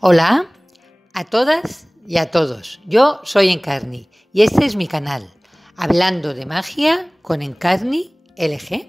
Hola a todas y a todos. Yo soy Encarni y este es mi canal, Hablando de Magia con Encarni LG.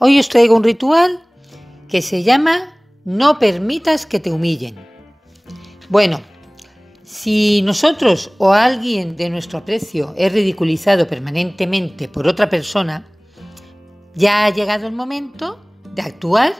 Hoy os traigo un ritual que se llama No permitas que te humillen. Bueno, si nosotros o alguien de nuestro aprecio es ridiculizado permanentemente por otra persona, ya ha llegado el momento de actuar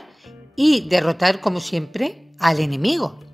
y derrotar como siempre al enemigo.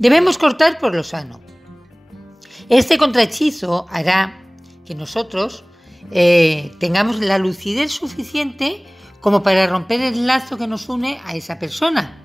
Debemos cortar por lo sano. Este contrahechizo hará que nosotros eh, tengamos la lucidez suficiente como para romper el lazo que nos une a esa persona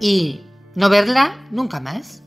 y no verla nunca más.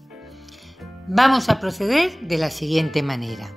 Vamos a proceder de la siguiente manera.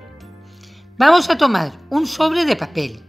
Vamos a tomar un sobre de papel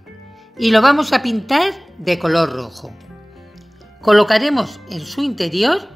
y lo vamos a pintar de color rojo. Colocaremos en su interior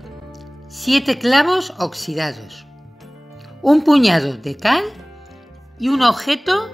siete clavos oxidados, un puñado de cal y un objeto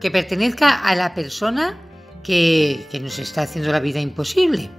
que pertenezca a la persona que, que, nos está haciendo la vida imposible.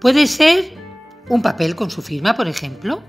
Puede ser un papel con su firma, por ejemplo.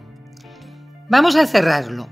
Vamos a cerrarlo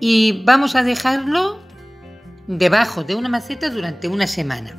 y vamos a dejarlo debajo de una maceta durante una semana.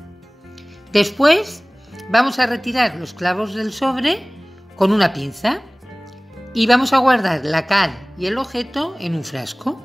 Después vamos a retirar los clavos del sobre con una pinza y vamos a guardar la cal y el objeto en un frasco.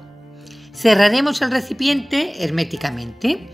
Cerraremos el recipiente herméticamente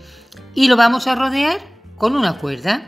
y lo vamos a rodear con una cuerda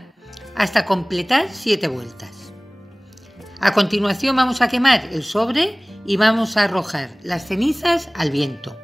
hasta completar siete vueltas. A continuación vamos a quemar el sobre y vamos a arrojar las cenizas al viento.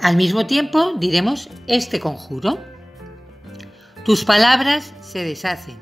Al mismo tiempo diremos este conjuro. Tus palabras se deshacen.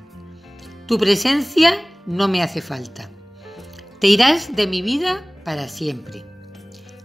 Tu presencia no me hace falta. Te irás de mi vida para siempre.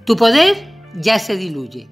Tu poder ya se diluye.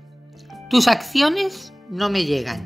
Tus acciones no me llegan.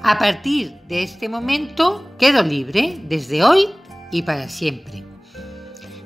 A partir de este momento quedo libre desde hoy y para siempre.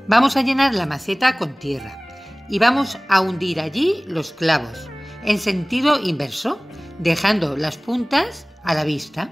Vamos a llenar la maceta con tierra y vamos a hundir allí los clavos en sentido inverso, dejando las puntas a la vista.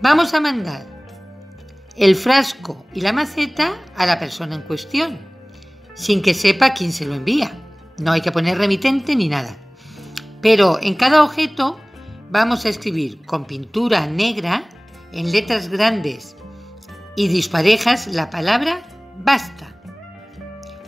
Vamos a mandar el frasco y la maceta a la persona en cuestión, sin que sepa quién se lo envía. No hay que poner remitente ni nada. Pero en cada objeto vamos a escribir con pintura negra, en letras grandes y disparejas, la palabra basta.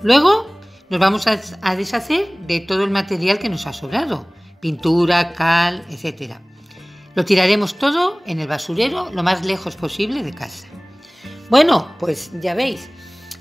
Luego nos vamos a, deshacer de todo el material que nos ha sobrado, pintura, cal, etc. Lo tiraremos todo en el basurero lo más lejos posible de casa. Bueno, pues ya veis,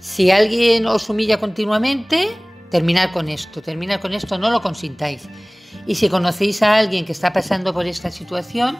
si alguien os humilla continuamente, terminad con esto, terminad con esto, no lo consintáis. Y si conocéis a alguien que está pasando por esta situación,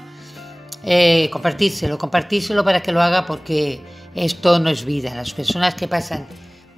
eh, compartírselo, compartírselo para que lo haga porque esto no es vida. Las personas que pasan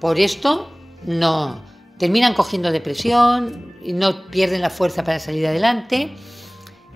por esto no terminan cogiendo depresión y no pierden la fuerza para salir adelante.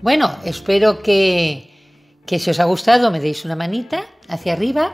Bueno, espero que, que si os ha gustado me deis una manita hacia arriba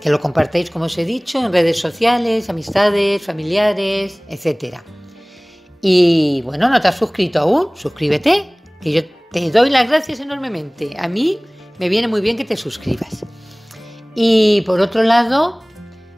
que lo compartáis, como os he dicho, en redes sociales, amistades, familiares, etc. Y bueno, no te has suscrito aún, suscríbete, que yo te doy las gracias enormemente. A mí me viene muy bien que te suscribas. Y por otro lado,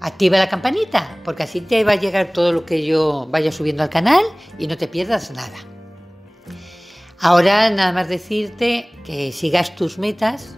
activa la campanita, porque así te va a llegar todo lo que yo vaya subiendo al canal y no te pierdas nada. Ahora nada más decirte que sigas tus metas,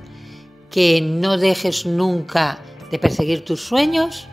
que no dejes nunca de perseguir tus sueños.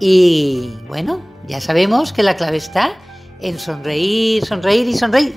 Y bueno, ya sabemos que la clave está en sonreír, sonreír y sonreír,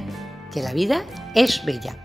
que la vida es bella.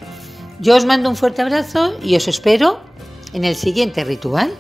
Yo os mando un fuerte abrazo y os espero en el siguiente ritual.